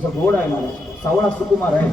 असा गोड आहे मला सावळा सुकुमार आहे.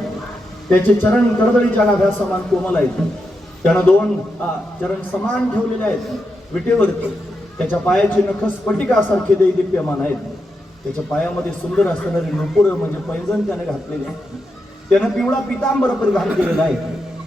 त्याचे चरण कर्दळीच्या गाभ्या समान कोमल आहेत. त्यानं दोन चरण समान ठेवलेले आहेत. विटेवरती त्याच्या पायाची नख स्फटिकासारखे दैदिप्यमान आहेत. त्याच्या पायामध्ये सुंदर असणारे नुपुर म्हणजे पैंजण त्याने घातलेले आहे त्यानं पिवळा पितांबर परिधान केलेला आहे.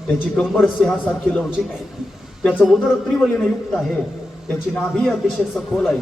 त्याची कंबर सिंहासारखी लवचिक आहे. त्याचं उदर त्रिवलीने युक्त आहे. त्याची नाभी अतिशय सखोल आहे.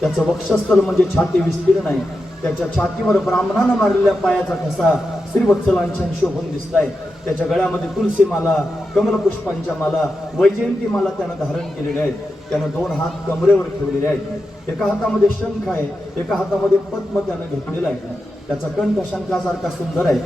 त्याचं वक्षस्थल म्हणजे छाती विस्तीर्ण आहे. त्याच्या छातीवर ब्राह्मणानं मारलेल्या पायाचा ठसा श्रीवत्सलांच्या शोभून दिसलाय. त्याच्या गळ्यामध्ये तुलसी माला कमलपुष्पांच्या माला वैजयंती माला त्यानं धारण केलेल्या आहेत. त्यानं दोन हात कमरेवर ठेवलेले आहेत. एका हातामध्ये शंख आहे एका हातामध्ये पद्म त्यानं घेतलेला आहे. त्याचा कंठ शंखासारखा सुंदर आहे.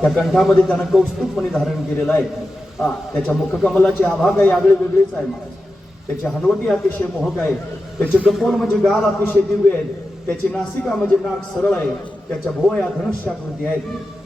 त्या कंठामध्ये त्यानं कौस्तुभपणे धारण केलेला आहे. हा, त्याच्या मुखकमलाची आभाग आहे आगळी वेगळीच आहे महाराज. त्याची हनवटी अतिशय मोहक आहे. त्याचे कपोल म्हणजे गाल अतिशय दिव्य आहेत. त्याची नासिका म्हणजे नाक सरळ आहे. त्याच्या भोवया धनुष्याकृती आहेत.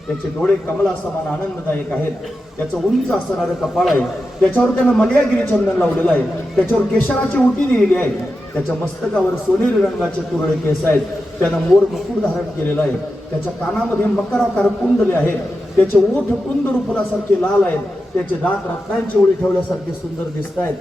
त्याचे डोळे कमला समान आनंददायक आहेत. त्याचं उंच असणारं कपाळ आहे. त्याच्यावर त्यानं मलयागिरी चंदन लावलेलं आहे. त्याच्यावर केशराची उटी दिलेली आहे. त्याच्या मस्तकावर सोनेरी रंगाचे तुरळे केस आहेत. त्यानं मोर मुकुट धारण केलेला आहे. त्याच्या कानामध्ये मकराकार कुंडले आहेत. त्याचे ओठ कुंद रुपलासारखे लाल आहेत. त्याचे दात रत्नांची ओळी ठेवल्यासारखे सुंदर दिसत आहेत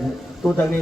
तो त्याने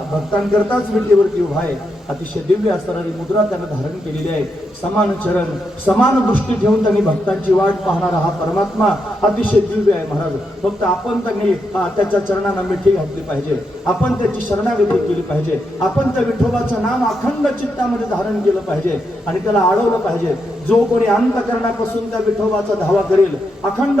भक्तांकरताच विटेवरती उभा आहे. अतिशय दिव्य असणारी मुद्रा त्यानं धारण केलेली आहे. समान चरण समान दृष्टी ठेवून त्यांनी भक्तांची वाट पाहणारा हा परमात्मा अतिशय दिव्य आहे महाराज. फक्त आपण त्यांनी त्याच्या चरणांना मिठी घातली पाहिजे. आपण त्याची शरणागती केली पाहिजे. आपण त्या विठोबाचं नाम अखंड चित्तामध्ये धारण केलं पाहिजे आणि त्याला अडवलं पाहिजे. जो कोणी अंतकरणापासून त्या विठोबाचा धावा करेल अखंड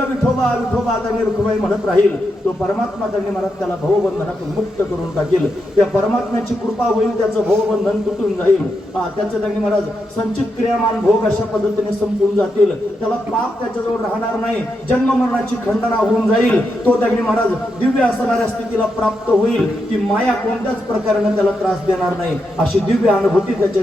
विठोबा विठोबा त्यांनी रुखबाई म्हणत राहील. तो परमात्मा त्यांनी महाराज त्याला भवबंधनातून मुक्त करून टाकेल. त्या परमात्म्याची कृपा होईल त्याचं भवबंधन तुटून जाईल. त्याचं त्यांनी महाराज संचित क्रियामान भोग अशा पद्धतीने संपून जातील. त्याला पाप त्याच्याजवळ राहणार नाही जन्म मरणाची खंडना होऊन जाईल. तो त्यांनी महाराज दिव्य असणाऱ्या स्थितीला प्राप्त होईल. ती माया कोणत्याच प्रकाराने त्याला त्रास देणार नाही. अशी दिव्य अनुभूती त्याच्या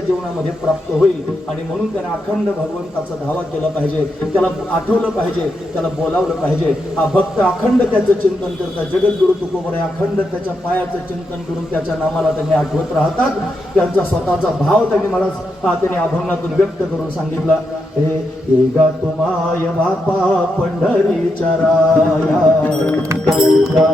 जीवनामध्ये प्राप्त होईल. आणि म्हणून त्याने अखंड भगवंताचा धावा केला पाहिजे. त्याला आठवलं पाहिजे त्याला बोलावलं पाहिजे. हा भक्त अखंड त्याचं चिंतन करतात जगद्गुरु तुकोबर अखंड त्याच्या पायाचं चिंतन करून त्याच्या नामाला त्यांनी आठवत राहतात. त्यांचा स्वतःचा भाव त्यांनी मला त्यांनी अभंगातून व्यक्त करून सांगितला. हे ये गा तुमाय बापा पंढरीच्या राया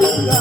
Yeah.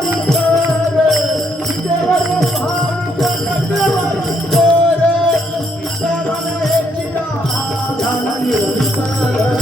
Thank you.